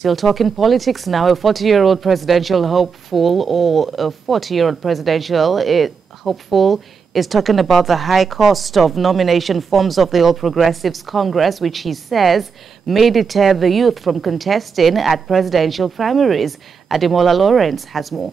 Still talking politics now, a 40-year-old presidential hopeful or a 40-year-old presidential eh, hopeful is talking about the high cost of nomination forms of the All Progressives Congress, which he says may deter the youth from contesting at presidential primaries. Ademola Lawrence has more.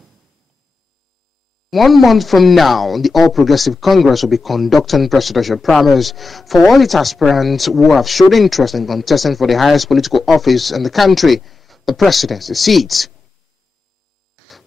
One month from now, the All Progressive Congress will be conducting presidential primaries for all its aspirants who have showed interest in contesting for the highest political office in the country the presidency seat.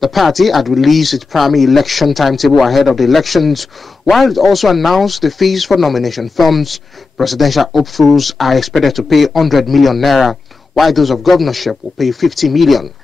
The party had released its primary election timetable ahead of the elections, while it also announced the fees for nomination forms. Presidential hopefuls are expected to pay 100 million naira, while those of governorship will pay 50 million.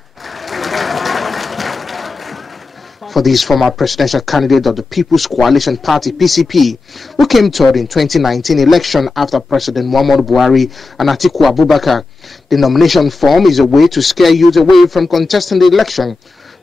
For this former presidential candidate of the People's Coalition Party (PCP), who came third in 2019 election after President Muhammadu Buhari and Atiku Abubakar, the nomination form is a way to scare youth away from contesting the election.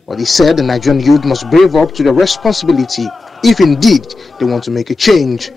But he said the Nigerian youth must brave up to the responsibility if indeed they want to make a change.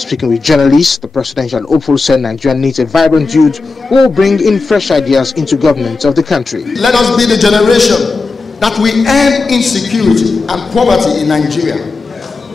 Speaking with journalists, the presidential hopeful said Nigeria needs a vibrant youth who will bring in fresh ideas into government of the country. Let us be the generation that we end insecurity and poverty in Nigeria.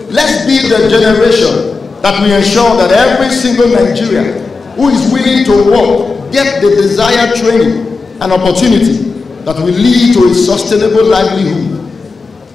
Let's be the generation that we ensure that every single Nigerian who is willing to work get the desired training and opportunity that will lead to a sustainable livelihood.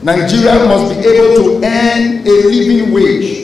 Nigeria must be able to earn a living wage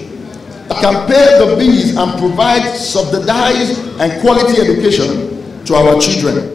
can pay the bills and provide subsidized and quality education to our children.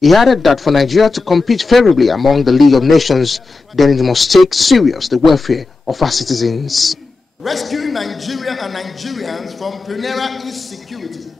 He added that for Nigeria to compete favorably among the League of Nations, then it must take serious the welfare of our citizens rescuing Nigeria and Nigerians from perennial insecurity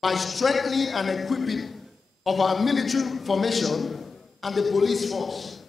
by strengthening and equipping of our military formation and the police force.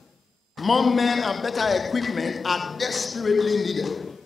More men and better equipment are desperately needed.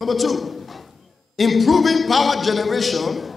Number two, improving power generation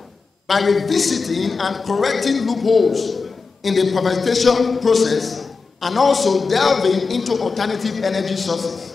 by revisiting and correcting loopholes in the privatization process and also delving into alternative energy sources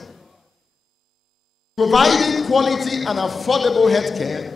providing quality and affordable health care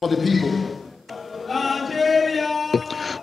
for the people.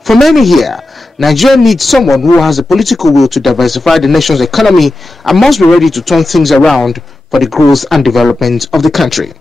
For many here, Nigeria needs someone who has the political will to diversify the nation's economy and must be ready to turn things around for the growth and development of the country.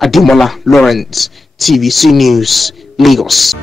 Ademola Lawrence, TVC News, Lagos.